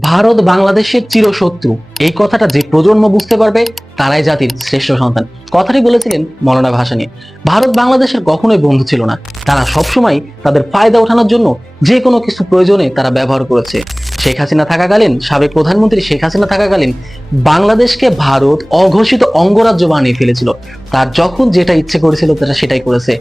ভারত বাংলাদেশের চিরশত্রু। এই কথাটা যে প্রজন্ম বুঝতে পারবে, তারাই জাতির শ্রেষ্ঠ সন্তান। কথাটি বলেছিলেন মৌলানা ভাসানী। ভারত বাংলাদেশের কখনোই বন্ধু ছিল না। তারা সবসময় তাদের ফায়দা ওঠানোর জন্য যে কোনো কিছু প্রয়োজনে তারা ব্যবহার করেছে। শেখ হাসিনা থাকাকালীন, সাবেক প্রধানমন্ত্রী শেখ হাসিনা থাকাকালীন বাংলাদেশকে ভারত অঘোষিত অঙ্গরাজ্য বানিয়ে ফেলেছিল। তার যখন যেটা ইচ্ছে করেছিল, তারা সেটাই করেছে।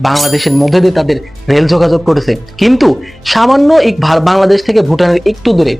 বাংলাদেশের মধ্যে দিয়ে তাদের রেল যোগাযোগ করেছে। কিন্তু সামান্য এক বাংলাদেশ থেকে ভুটানের একটু দূরে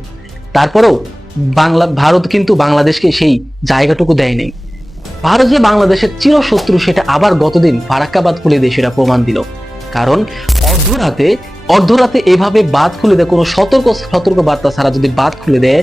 তারপরেও বাংলা, ভারত কিন্তু বাংলাদেশকে সেই জায়গাটুকু দেয় নাই ভারত যে বাংলাদেশের চিরশত্রু, সেটা আবার গতদিন ফারাক্কাবাদ খুলে দিয়ে সেটা প্রমাণ দিল। কারণ অর্ধরাতে অর্ধরাতে এভাবে বাদ খুলে দেয়, কোনো সতর্ক সতর্ক বার্তা ছাড়া যদি বাদ খুলে দেয়,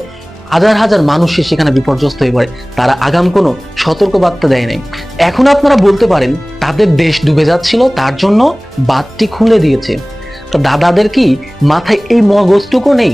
হাজার হাজার মানুষ সেখানে বিপর্যস্ত হয়ে পড়ে। তারা আগাম কোনো সতর্ক বার্তা দেয় নাই। এখন আপনারা বলতে পারেন, তাদের দেশ ডুবে যাচ্ছিল, তার জন্য বাঁধটি খুলে দিয়েছে। তো দাদাদের কি মাথায় এই মগজটুকু নেই?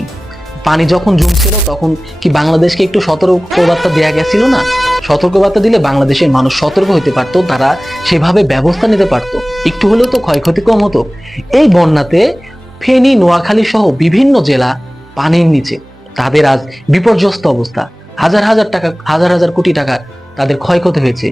পানি যখন জমছিল, তখন কি বাংলাদেশকে একটু সতর্কবার্তা দেওয়া গেছিল না? সতর্কবার্তা দিলে বাংলাদেশের মানুষ সতর্ক হতে পারতো, তারা সেভাবে ব্যবস্থা নিতে পারতো। একটু হলেও তো ক্ষয়ক্ষতি কম হতো। এই বন্যাতে ফেনী, নোয়াখালী সহ বিভিন্ন জেলা পানির নিচে। তাদের আজ বিপর্যস্ত অবস্থা। হাজার হাজার টাকা, হাজার হাজার কোটি টাকা তাদের ক্ষয়ক্ষতি হয়েছে।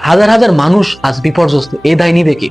হাজার হাজার মানুষ আজ বিপর্যস্ত, এ দায় নিবে কে?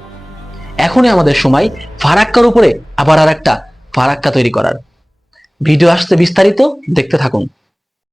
এখনই আমাদের সময় ফারাক্কার উপরে আবার আর একটা ফারাক্কা তৈরি করার। ভিডিও আসতে বিস্তারিত দেখতে থাকুন।